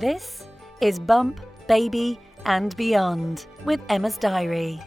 This is Bump, Baby, and Beyond with Emma's Diary.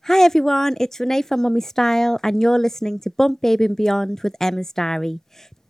Hi everyone, it's Renee from Mummy Style, and you're listening to Bump Baby and Beyond with Emma's Diary.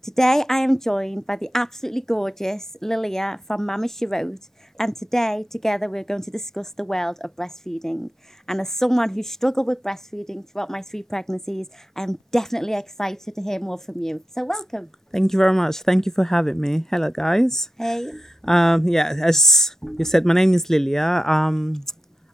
Today I am joined by the absolutely gorgeous Lilia from Mamma She Wrote, and today together we're going to discuss the world of breastfeeding. And as someone who struggled with breastfeeding throughout my three pregnancies, I am definitely excited to hear more from you. So welcome. Thank you very much. Thank you for having me. Hello, guys. Hey. Um, yeah, as you said, my name is Lilia. Um,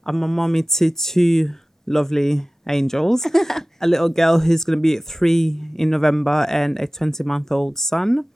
I'm a mommy to two lovely angels a little girl who's going to be three in November and a 20 month old son.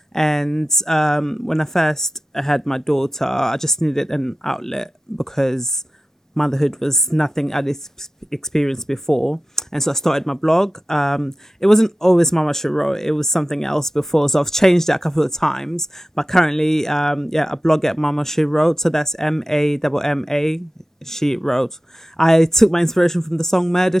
And um, when I first had my daughter, I just needed an outlet because motherhood was nothing I'd ex- experienced before. And so I started my blog. Um, it wasn't always Mamma She Wrote, it was something else before. So I've changed that a couple of times. But currently, um, yeah, I blog at Mamma She Wrote. So that's M A M M A. She wrote. I took my inspiration from the song Murder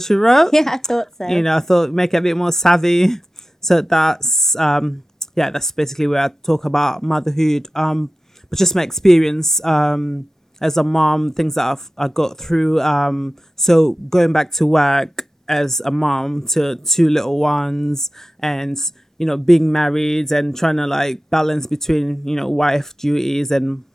She Wrote. Yeah, I thought so. You know, I thought make it a bit more savvy. So that's um yeah, that's basically where I talk about motherhood. Um but just my experience um as a mom, things that I've I got through. Um so going back to work as a mom to two little ones and you know being married and trying to like balance between you know wife duties and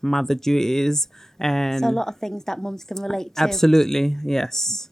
mother duties and so a lot of things that mums can relate to. Absolutely, yes.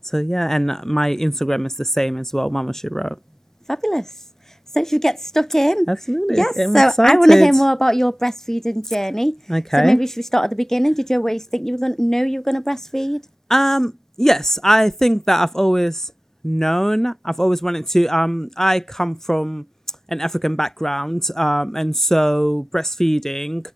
So yeah, and my Instagram is the same as well, Mamma She Wrote. Fabulous. So should we get stuck in? Absolutely. Yes. I'm so excited. I want to hear more about your breastfeeding journey. Okay. So maybe should we start at the beginning? Did you always think you were going to know you were going to breastfeed? Um, yes, I think that I've always known. I've always wanted to. Um, I come from an African background, um, and so breastfeeding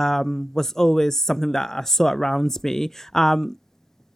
um, was always something that I saw around me. Um,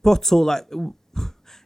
bottle, like,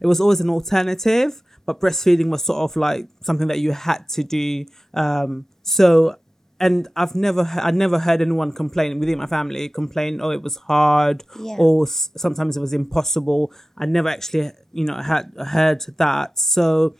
it was always an alternative, but breastfeeding was sort of like something that you had to do. Um, so, and I've never, I never heard anyone complain within my family complain, oh, it was hard, Yeah. or s- sometimes it was impossible. I never actually, you know, had heard that. So,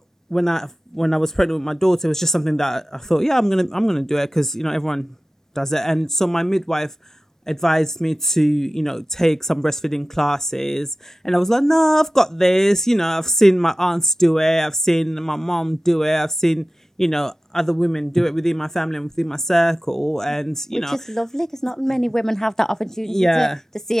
when I when I was pregnant with my daughter, it was just something that I thought, yeah, I'm gonna I'm gonna do it because you know everyone does it, and so my midwife advised me to you know take some breastfeeding classes, and I was like, no, I've got this. You know, I've seen my aunts do it, I've seen my mom do it, I've seen you know other women do it within my family and within my circle, and you Which know is lovely because not many women have that opportunity Yeah. to, to see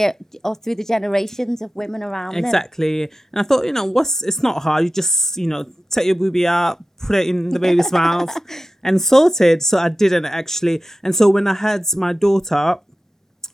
it or through the generations of women around them. Exactly. And I thought, you know, what's it's not hard. You just, you know, take your boobie out, put it in the baby's mouth and sorted. So I didn't actually. And so when I had my daughter,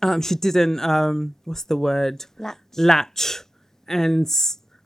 um, she didn't um what's the word? Latch. Latch. And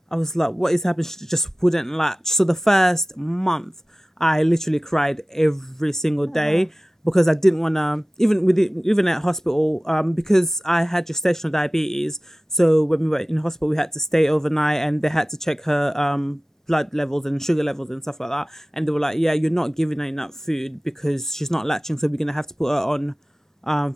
I was like, what is happening? She just wouldn't latch. So the first month I literally cried every single day. Because I didn't want to, even with it, even at hospital, um, because I had gestational diabetes. So when we were in hospital, we had to stay overnight, and they had to check her um, blood levels and sugar levels and stuff like that. And they were like, "Yeah, you're not giving her enough food because she's not latching, so we're gonna have to put her on um,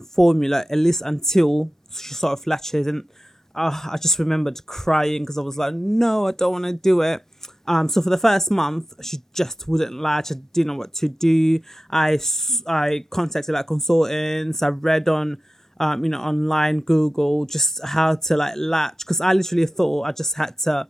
formula at least until she sort of latches." And uh, I just remembered crying because I was like, "No, I don't want to do it." Um, so for the first month, she just wouldn't latch. I didn't know what to do. I, I contacted like consultants. I read on, um, you know, online Google just how to like latch because I literally thought I just had to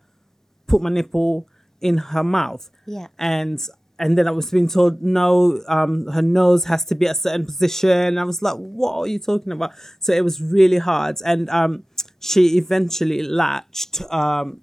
put my nipple in her mouth. Yeah. And and then I was being told no, um, her nose has to be at a certain position. I was like, what are you talking about? So it was really hard. And um, she eventually latched um,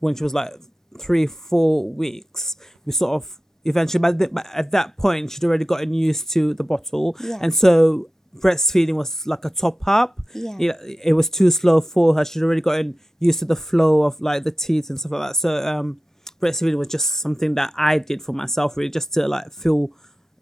when she was like three, four weeks. We sort of eventually, but, at that point, she'd already gotten used to the bottle. Yeah. And so breastfeeding was like a top up. Yeah. It, it was too slow for her. She'd already gotten used to the flow of like the teeth and stuff like that. So um, breastfeeding was just something that I did for myself, really, just to like feel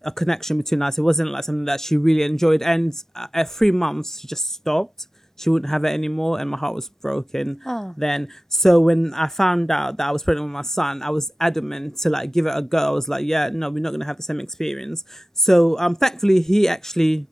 a connection between us. It wasn't like something that she really enjoyed. And uh, at three months, she just stopped. She wouldn't have it anymore, and my heart was broken. Oh. Then, so when I found out that I was pregnant with my son, I was adamant to like give it a go. I was like, "Yeah, no, we're not gonna have the same experience." So, um, thankfully, he actually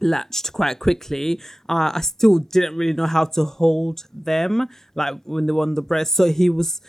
latched quite quickly. Uh, I still didn't really know how to hold them, like when they were on the breast. So he was,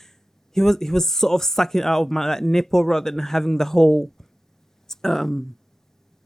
he was, he was sort of sucking out of my like, nipple rather than having the whole, um,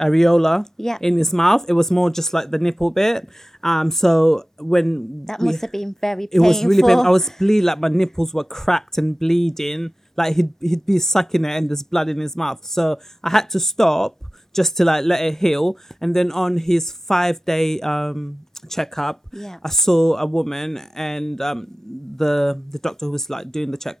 areola Yeah. in his mouth. It was more just like the nipple bit. Um, so when That we- must have been very Painful. it was really painful. I was bleeding, like my nipples were cracked and bleeding. Like he'd he'd be sucking it and there's blood in his mouth. So I had to stop just to like let it heal. And then on his five day um checkup, Yeah. I saw a woman and um the the doctor who was like doing the check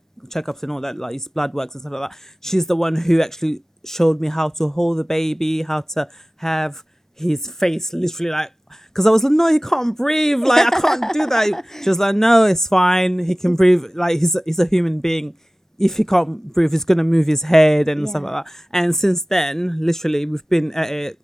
checkups and all that, like his blood works and stuff like that. She's the one who actually showed me how to hold the baby, how to have his face literally like because I was like, no, he can't breathe. Like I can't do that. She was like, no, it's fine. He can breathe. Like he's a, he's a human being. If he can't breathe, he's gonna move his head and stuff like that. And since then, literally, we've been at it,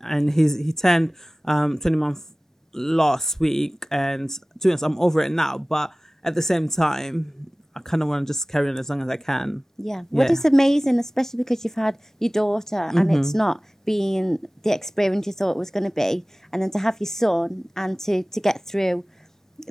and he's he turned um twenty month last week, and to be honest, I'm over it now. But at the same time, I kind of want to just carry on as long as I can. Yeah. What Yeah. is amazing, especially because you've had your daughter and it's Mm-hmm. not been the experience you thought it was going to be, and then to have your son and to to get through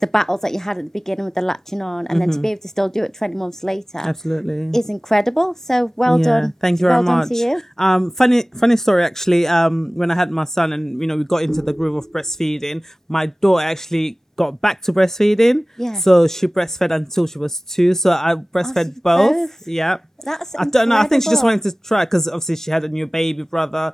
the battles that you had at the beginning with the latching on, and then to be able to still do it twenty months later Mm-hmm. Absolutely. is incredible. So well Yeah, done. Thank you well very done much. to you. Um, funny, funny story actually. Um, when I had my son, and you know, we got into the groove of breastfeeding. My daughter actually got back to breastfeeding. Yeah. So she breastfed until she was two. So I breastfed oh, so both. both. Yeah. That's I don't know. I think she just wanted to try because obviously she had a new baby brother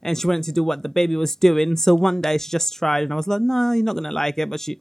and she wanted to do what the baby was doing. So one day she just tried and I was like, no, you're not going to like it. But she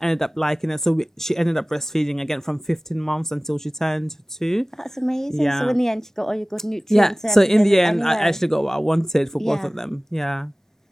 ended up liking it. So we, she ended up breastfeeding again from 15 months until she turned two. That's amazing. Yeah. So in the end, she got all your good Yeah. nutrients. and So in the end, I actually got what I wanted for both of them. Yeah.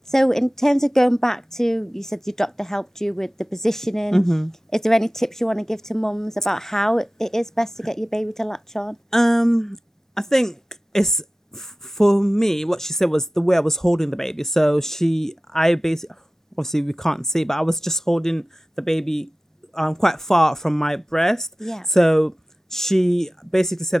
So, in terms of going back to, you said your doctor helped you with the positioning. Mm-hmm. Is there any tips you want to give to mums about how it is best to get your baby to latch on? Um, I think it's for me. What she said was the way I was holding the baby. So she, I basically, obviously we can't see, but I was just holding the baby um quite far from my breast. Yeah. So she basically said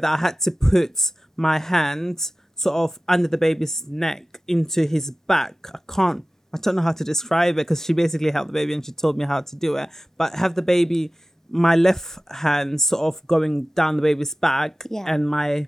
that I had to put my hand sort of under the baby's neck into his back. I can't. I don't know how to describe it because she basically held the baby and she told me how to do it. But have the baby, my left hand sort of going down the baby's back Yeah. and my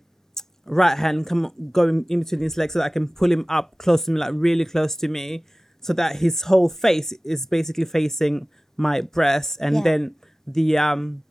right hand come going in between his legs so that I can pull him up close to me, like really close to me, so that his whole face is basically facing my breast, and Yeah. then the um,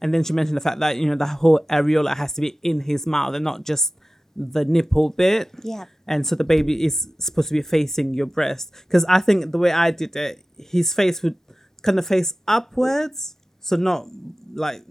and then she mentioned the fact that you know the whole areola has to be in his mouth and not just the nipple bit. Yeah. And so the baby is supposed to be facing your breast. Because I think the way I did it, his face would kind of face upwards, so not like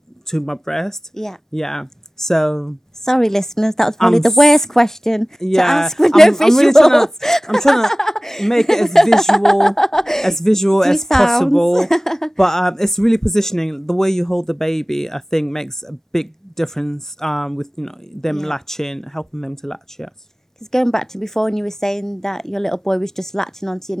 to my breast. Yeah. Yeah. So Sorry, listeners, that was probably the worst question to yeah, ask with no I'm, I'm really trying to, I'm trying to make it as visual, as visual as sounds. possible. But um, it's really positioning. The way you hold the baby, I think, makes a big difference. Um, with you know them Yeah. latching, helping them to latch. Yes. Because going back to before, when you were saying that your little boy was just latching onto your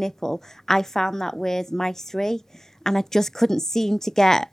nipple, I found that with my three, and I just couldn't seem to get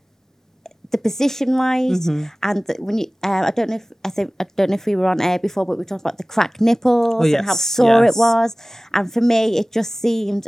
the position right. Mm-hmm. And the, when you, uh, I don't know if I think I don't know if we were on air before, but we talked about the cracked nipples Oh, and how sore yes. it was. And for me, it just seemed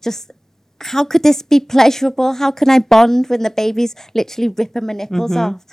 just. How could this be pleasurable? How can I bond when the baby's literally ripping my nipples Mm-hmm. off?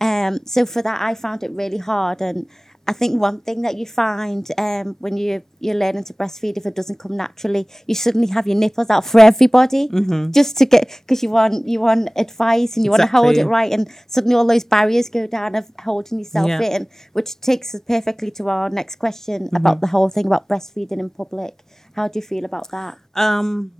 Um, so for that, I found it really hard. And I think one thing that you find um, when you you're learning to breastfeed, if it doesn't come naturally, you suddenly have your nipples out for everybody, just to get because you want you want advice and you want to hold it Mm-hmm. Right, and suddenly all those barriers go down of holding yourself Yeah. in, which takes us perfectly to our next question Mm-hmm. about the whole thing about breastfeeding in public. How do you feel about that? Um,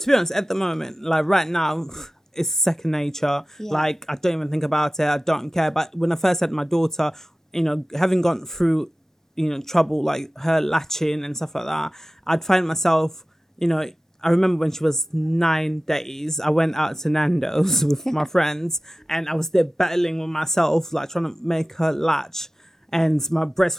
to be honest, at the moment, like right now, it's second nature. Yeah. Like I don't even think about it. I don't care. But when I first had my daughter, you know, having gone through, you know, trouble like her latching and stuff like that, I'd find myself, you know. I remember when she was nine days, I went out to Nando's with my friends and I was there battling with myself, like trying to make her latch. And my breast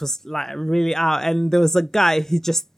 was like really out. And there was a guy, he just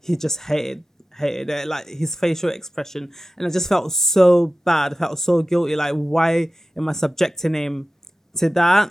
he just hated hated it like his facial expression. And i just felt so bad. I felt so guilty. Like why am i subjecting him to that?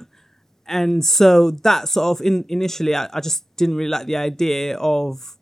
And so that sort of in, initially I, I just didn't really like the idea of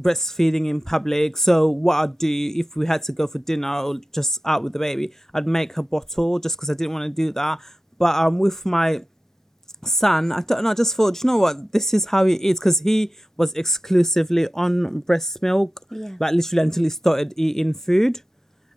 breastfeeding in public. So what i'd do if we had to go for dinner or just out with the baby i'd make her bottle just because i didn't want to do that. But um with my son, I don't know. I just thought, you know what, this is how he eats because he was exclusively on breast milk, Yeah. like literally until he started eating food,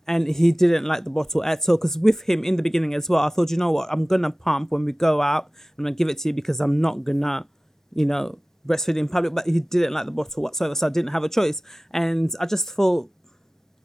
and he didn't like the bottle at all. Because with him in the beginning as well, I thought, you know what, I'm gonna pump when we go out. And I'm gonna give it to you because I'm not gonna, you know, breastfeed in public. But he didn't like the bottle whatsoever, so I didn't have a choice. And I just thought,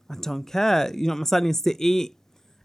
I don't care. You know, my son needs to eat.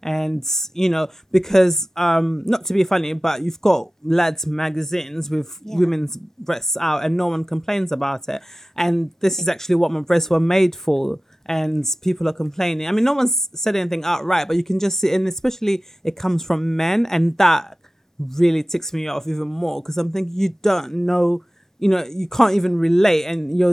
And, you know, because, um, not to be funny, but you've got lads magazines with Yeah. women's breasts out and no one complains about it. And this is actually what my breasts were made for. And people are complaining. I mean, no one's said anything outright, but you can just see, and especially it comes from men. And that really ticks me off even more because I'm thinking you don't know, you know, you can't even relate. And you're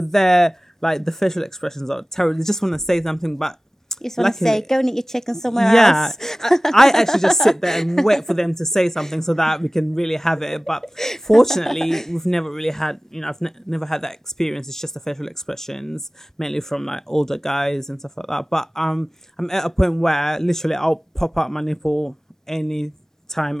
there, like the facial expressions are terrible. You just want to say something, but You just want to say, go and eat your chicken somewhere yeah, else. I, I actually just sit there and wait for them to say something so that we can really have it. But fortunately, we've never really had, you know, I've ne- never had that experience. It's just the facial expressions, mainly from like older guys and stuff like that. But um, I'm at a point where literally I'll pop out my nipple anytime,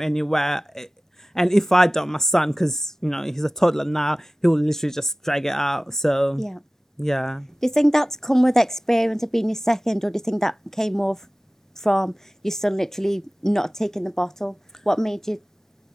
anywhere. And if I don't, my son, because you know he's a toddler now, he will literally just drag it out. So Yeah. Yeah. Do you think that's come with experience of being your second, or do you think that came more from your son literally not taking the bottle? What made you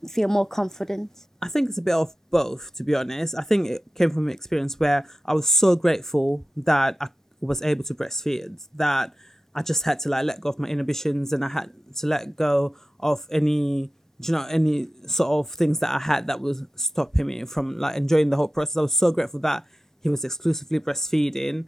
feel more confident? I think it's a bit of both, to be honest. I think it came from an experience where I was so grateful that I was able to breastfeed, that I just had to like let go of my inhibitions and I had to let go of any, you know, any sort of things that I had that was stopping me from like enjoying the whole process. I was so grateful that he was exclusively breastfeeding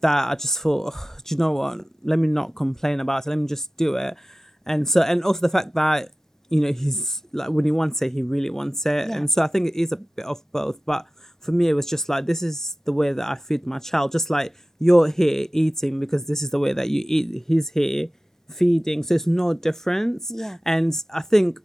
that I just thought, "Ugh, do you know what? Let me not complain about it. Let me just do it. And so, and also the fact that, you know, he's like, when he wants it, he really wants it. Yeah. And so I think it is a bit of both. But for me, it was just like, this is the way that I feed my child. Just like you're here eating because this is the way that you eat. He's here feeding. So it's no difference. Yeah. And I think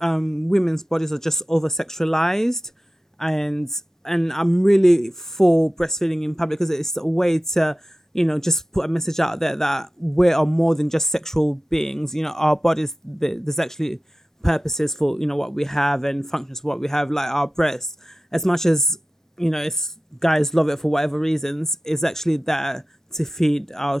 um, women's bodies are just over sexualized and and I'm really for breastfeeding in public because it's a way to you know just put a message out there that we are more than just sexual beings. You know our bodies there's actually purposes for you know what we have and functions for what we have like our breasts. As much as you know it's guys love it for whatever reasons is actually there to feed our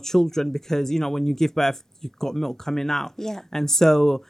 children because you know when you give birth you've got milk coming out. Yeah. and so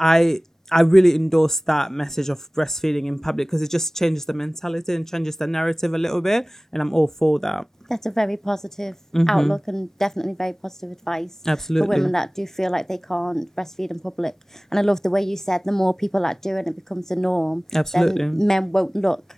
I I really endorse that message of breastfeeding in public because it just changes the mentality and changes the narrative a little bit, and I'm all for that. That's a very positive outlook and definitely very positive advice Mm-hmm. Absolutely. for women that do feel like they can't breastfeed in public. And I love the way you said the more people that do it, it becomes the norm. Absolutely. Men won't look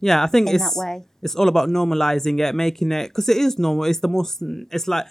Yeah, I think in it's that way. it's all about normalizing it, making it because it is normal. It's the most. It's like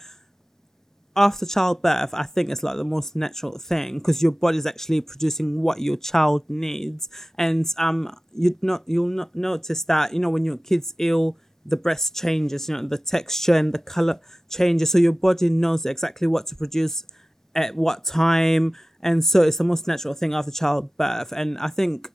after childbirth, I think it's like the most natural thing because your body's actually producing what your child needs, and um, you'd not you'll not notice that you know when your kid's ill, the breast changes, you know the texture and the color changes, so your body knows exactly what to produce at what time, and so it's the most natural thing after childbirth, and I think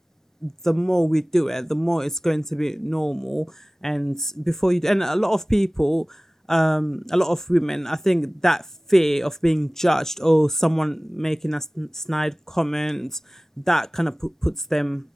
the more we do it, the more it's going to be normal. And before you, and a lot of people, um, a lot of women, I think that fear of being judged or someone making a snide comment, that kind of put, puts them,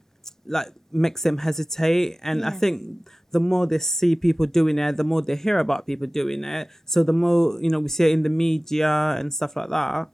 like, makes them hesitate. And I think the more they see people doing it, the more they hear about people doing it. So the more, you know, we see it in the media and stuff like that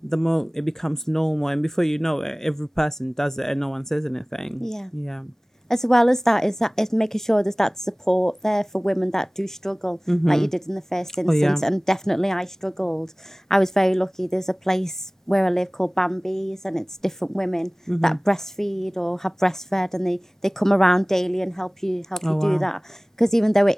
the more it becomes normal and before you know it every person does it and no one says anything Yeah. yeah as well as that is that is making sure there's that support there for women that do struggle like you did in the first Mm-hmm. Oh, yeah. instance and definitely i struggled i was very lucky there's a place where i live called bambi's and it's different women Mm-hmm. that breastfeed or have breastfed and they they come around daily and help you help Oh, you do wow. that because even though it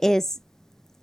is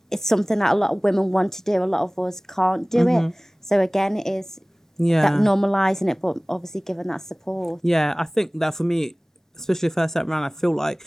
it's something that a lot of women want to do a lot of us can't do it so again it is Mm-hmm. yeah that normalizing it but obviously giving that support yeah i think that for me especially first time around i feel like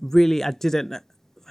really i didn't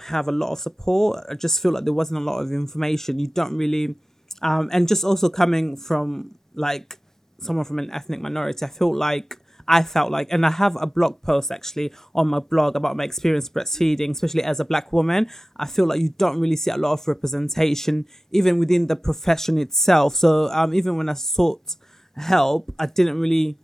have a lot of support i just feel like there wasn't a lot of information you don't really um and just also coming from like someone from an ethnic minority i feel like I felt like, and I have a blog post actually on my blog about my experience breastfeeding, especially as a black woman. I feel like you don't really see a lot of representation, even within the profession itself. So um, even when I sought help, I didn't really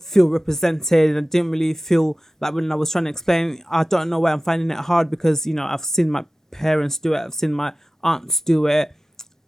feel represented and I didn't really feel like when I was trying to explain I don't know why I'm finding it hard because you know I've seen my parents do it I've seen my aunts do it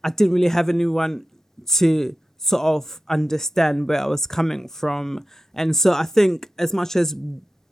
I didn't really have anyone to sort of understand where I was coming from and so I think as much as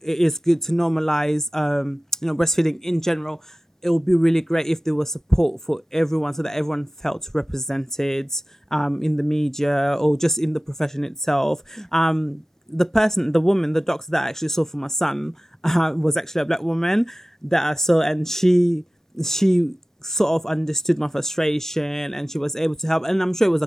it is good to normalize um you know breastfeeding in general it would be really great if there was support for everyone so that everyone felt represented um, in the media or just in the profession itself. Um, the person, the woman, the doctor that I actually saw for my son uh, was actually a black woman that I saw, and she she sort of understood my frustration and she was able to help. And I'm sure it was a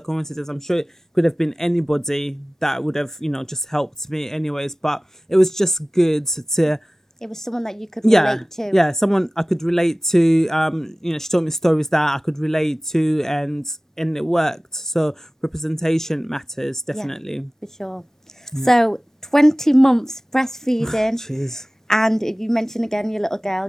coincidence. I'm sure it could have been anybody that would have, you know, just helped me anyways. But it was just good to It was someone that you could yeah, relate to. yeah, someone I could relate to. Um, you know, she told me stories that I could relate to, and and it worked. So representation matters definitely. For sure. So, 20 months breastfeeding. Jeez. and you mentioned again your little girl.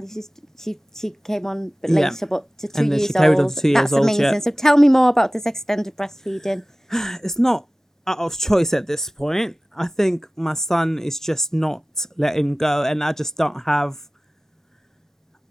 Just, she she came on a bit Yeah. later, but to two And then years she carried on old. to two years That's old, amazing. yeah. So tell me more about this extended breastfeeding. It's not out of choice at this point. I think my son is just not letting go, and I just don't have.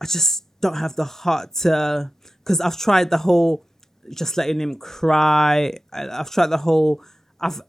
I just don't have the heart to, because I've tried the whole, just letting him cry. I- I've tried the whole. I've.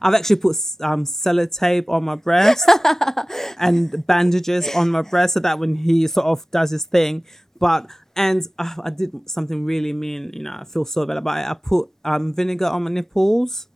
I've actually put um, sellotape on my breast and bandages on my breast so that when he sort of does his thing, but and I, I did something really mean. You know, I feel so bad about it. I put um, vinegar on my nipples,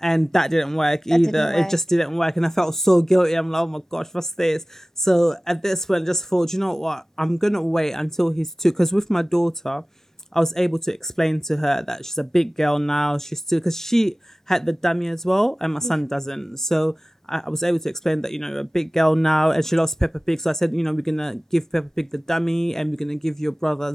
and that didn't work That either. didn't It just didn't work, and I felt so guilty. I'm like, oh my gosh, what's this? So at this point, I just thought, you know what? I'm gonna wait until he's two, because with my daughter. I was able to explain to her that she's a big girl now. She's two because she had the dummy as well, and my son doesn't. So I, I was able to explain that you know you're a big girl now, and she loves Peppa Pig. So I said, you know, we're gonna give Peppa Pig the dummy, and we're gonna give your brother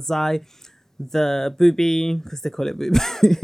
Zai the booby because they call it booby.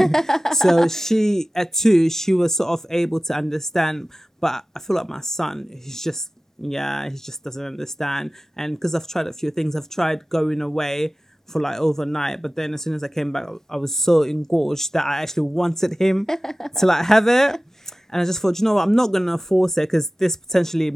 so she at two, she was sort of able to understand, but I feel like my son, he's just yeah, he just doesn't understand. And because I've tried a few things, I've tried going away for like overnight, but then as soon as I came back, I was so engorged that I actually wanted him to like have it. And I just thought, you know what, I'm not gonna force it because this potentially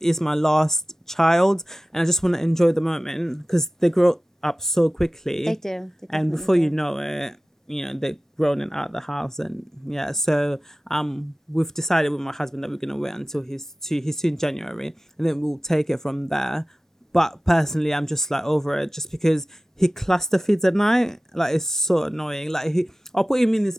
is my last child, and I just want to enjoy the moment because they grow up so quickly They do. They and before you know it you know they're grown and out of the house and yeah so um we've decided with my husband that we're to wait until he's two he's two in january and then we'll take it from there but personally i'm just like over it just because he cluster feeds at night like it's so annoying. Like he i'll put him in his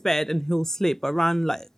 bed and he'll sleep but around like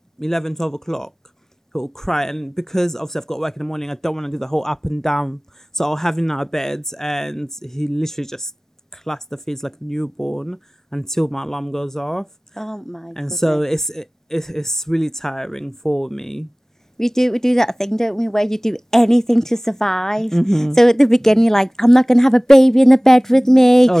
11 12 o'clock. He'll cry and because obviously I've got work in the morning I don't want to do the whole up and down. So I'll have him out of bed and he literally just cluster feeds like a newborn until my alarm goes off. Oh my and so it's it, it's it's really tiring for me we do we do that thing, don't we, where you do anything to survive. Mm-hmm. So at the beginning, you're like, I'm not going to have a baby in the bed with me. Oh,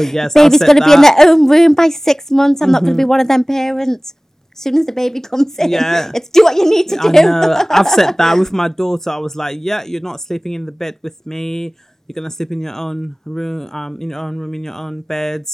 yes, baby's going to be in. Mm-hmm. their own room by six months. I'm not going to be one of them parents. As soon as the baby comes in, Yeah. it's do what you need to do. I know. I've said that with my daughter. I was like, "Yeah, you're not sleeping in the bed with me. You're gonna sleep in your own room, um, in your own room, in your own bed."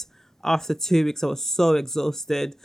After two weeks, I was so exhausted.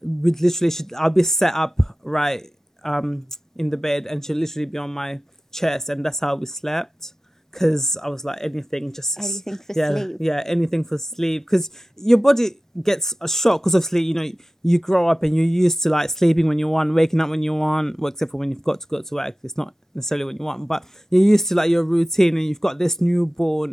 We literally should. I'll be set up right um in the bed, and she'll literally be on my chest, and that's how we slept. Because I was like, anything, just Anything for yeah, sleep. yeah, anything for sleep. Because your body gets a shock. Because obviously, you know, you grow up and you're used to like sleeping when you want, waking up when you want. Well, except for when you've got to go to work, it's not necessarily when you want. But you're used to like your routine, and you've got this newborn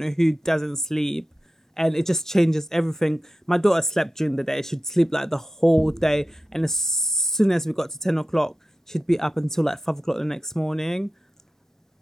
who doesn't sleep, and it just changes everything. My daughter slept during the day; she'd sleep like the whole day, and as soon as we got to ten o'clock, she'd be up until like five o'clock the next morning.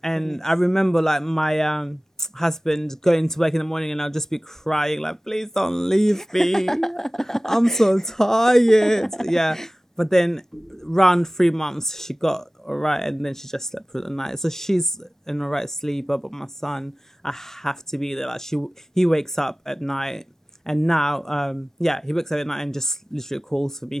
And I remember like my um husband going to work in the morning and I'll just be crying, like, please don't leave me. I'm so tired. Yeah. But then around three months she got all right and then she just slept through the night. So she's an all right sleeper, but my son, I have to be there. Like she he wakes up at night and now, um, yeah, he wakes up at night and just literally calls for me.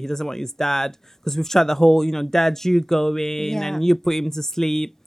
He doesn't want his dad because we've tried the whole, you know, dad, you go in Yeah. and you put him to sleep.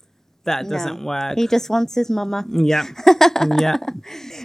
That doesn't work. He just wants his mama. Yeah. yeah.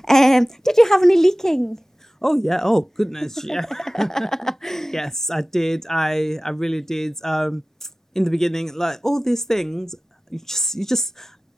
Um, did you have any leaking? Oh yeah. Oh goodness. Yeah. yes, I did. I I really did. Um, in the beginning, like all these things, you just you just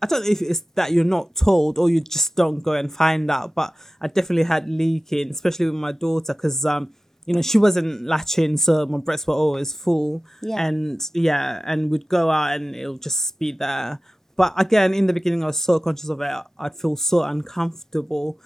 I don't know if it's that you're not told or you just don't go and find out, but I definitely had leaking, especially with my daughter, because um, you know, she wasn't latching, so my breasts were always full. Yeah. And yeah, and we'd go out and it'll just be there. But again, in the beginning, I was so conscious of it, I'd feel so uncomfortable.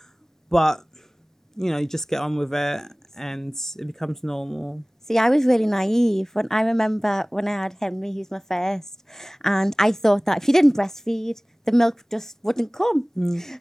But you know, you just get on with it and it becomes normal. See, I was really naive when I remember when I had Henry, who's my first, and I thought that if you didn't breastfeed, the milk just wouldn't come.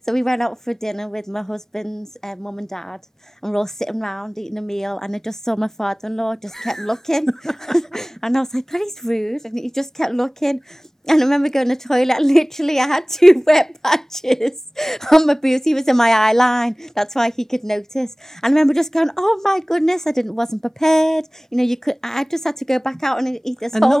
So we went out for dinner with my husband's uh, mum and dad, and we're all sitting around eating a meal, and I just saw my father-in-law just kept looking, and I was like, "God, he's rude," and he just kept looking. And I remember going to the toilet, and literally, I had two wet patches on my boobs. He was in my eye line. That's why he could notice. And I remember just going, "Oh my goodness, I didn't wasn't prepared." You know, you could. I just had to go back out and eat this and whole no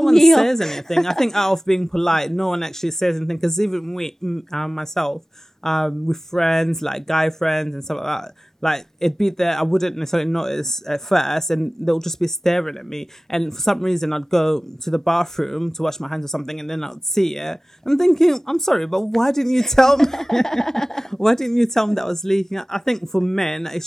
one meal. says anything. I think out of being polite, no one actually says anything because even we, mm, um, myself, um, with friends like guy friends and stuff like that, like it'd be there. I wouldn't necessarily notice at first, and they'll just be staring at me. And for some reason, I'd go to the bathroom to wash my hands or something, and then I'd see it. I'm thinking, I'm sorry, but why didn't you tell me? why didn't you tell me that I was leaking? I think for men, it's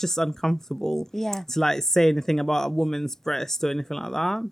just uncomfortable Yeah. to like say anything about a woman's breast or anything like that.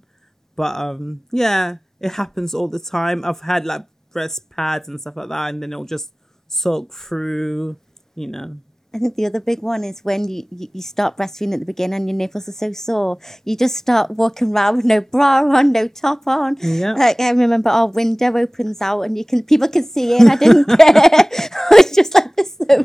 But um, yeah, it happens all the time. I've had like breast pads and stuff like that, and then it'll just soak through, you know. I think the other big one is when you, you, you start breastfeeding at the beginning and your nipples are so sore, you just start walking around with no bra on, no top on. Yeah. Like I remember our window opens out and you can people can see it. I didn't care. I was just like this so Oh,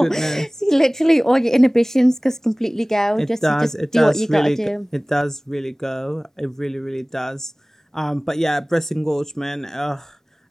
sore. goodness. so you literally all your inhibitions just completely go. It just does. just it do does what you really. do. It does really go. It really, really does. Um, but yeah, breast engorgement. Uh,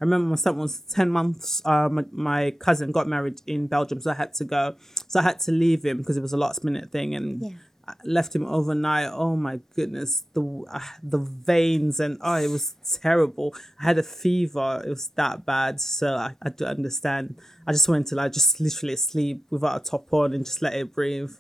I remember my son was ten months. Uh, my, my cousin got married in Belgium, so I had to go. So I had to leave him because it was a last minute thing, and Yeah. I left him overnight. Oh my goodness, the uh, the veins and oh, it was terrible. I had a fever. It was that bad. So I, I do understand. I just went to like just literally sleep without a top on and just let it breathe.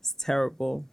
It's terrible.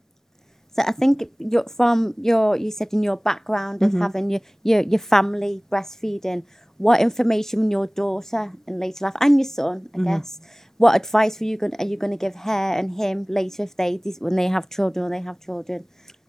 So I think you're from your you said in your background Mm-hmm. of having your, your your family breastfeeding, what information your daughter in later life and your son, I Mm-hmm. guess. What advice were you going are you going to give her and him later if they when they have children or they have children?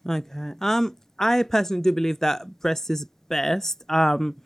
Okay. Um, I personally do believe that breast is best. Um,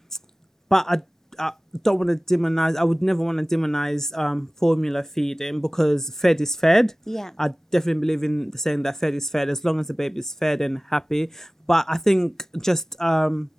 but I, I don't want to demonize. I would never want to demonize um formula feeding because fed is fed. Yeah. I definitely believe in the saying that fed is fed as long as the baby is fed and happy. But I think just um.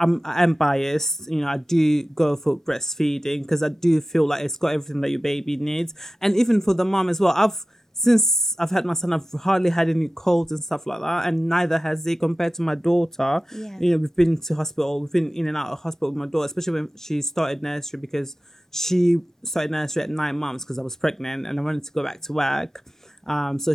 I'm I'm biased, you know. I do go for breastfeeding because I do feel like it's got everything that your baby needs, and even for the mom as well. I've since I've had my son, I've hardly had any colds and stuff like that, and neither has he compared to my daughter. Yeah. You know, we've been to hospital, we've been in and out of hospital with my daughter, especially when she started nursery because she started nursery at nine months because I was pregnant and I wanted to go back to work. Um, so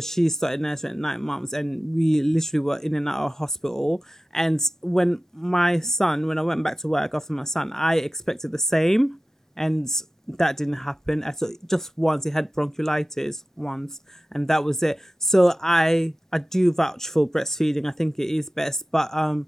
she started nursing at nine months, and we literally were in and out of hospital. And when my son, when I went back to work after my son, I expected the same, and that didn't happen. I saw just once he had bronchiolitis once, and that was it. So I I do vouch for breastfeeding. I think it is best, but um,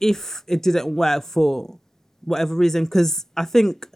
if it didn't work for whatever reason, because I think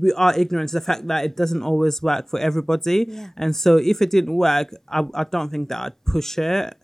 we are ignorant to the fact that it doesn't always work for everybody. Yeah. And so if it didn't work, I, I don't think that I'd push it.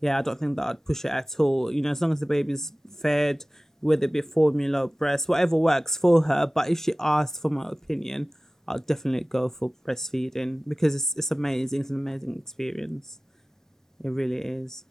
Yeah, I don't think that I'd push it at all. You know, as long as the baby's fed, whether it be formula or breast, whatever works for her. But if she asked for my opinion, I'll definitely go for breastfeeding because it's, it's amazing. It's an amazing experience. It really is.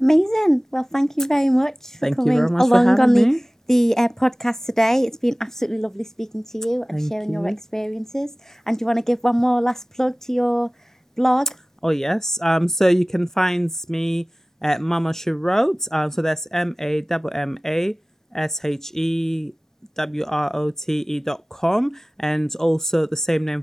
Amazing. Well, thank you very much for Thank you coming very much for along on having the me. The uh, podcast today. It's been absolutely lovely speaking to you and Thank sharing your experiences. And do you want to give one more last plug to your blog? Oh yes. Um. So you can find me at Mamma She Wrote. Um. So that's M A M M A S H E W R O T E dot com, and also the same name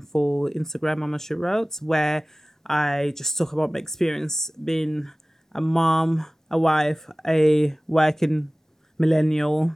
for Instagram, Mamma She Wrote, where I just talk about my experience being a mom, a wife, a working millennial.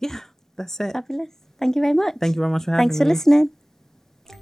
Yeah, that's it. Fabulous. Thank you very much. Thank you very much for having me. Thanks for me. listening.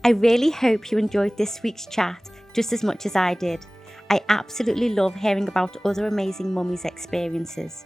I really hope you enjoyed this week's chat just as much as I did. I absolutely love hearing about other amazing mummies' experiences.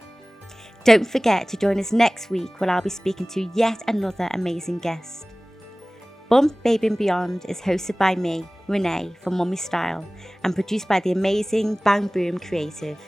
Don't forget to join us next week where I'll be speaking to yet another amazing guest. Bump Baby and Beyond is hosted by me, Renee from Mummy Style, and produced by the amazing Bang Boom Creative.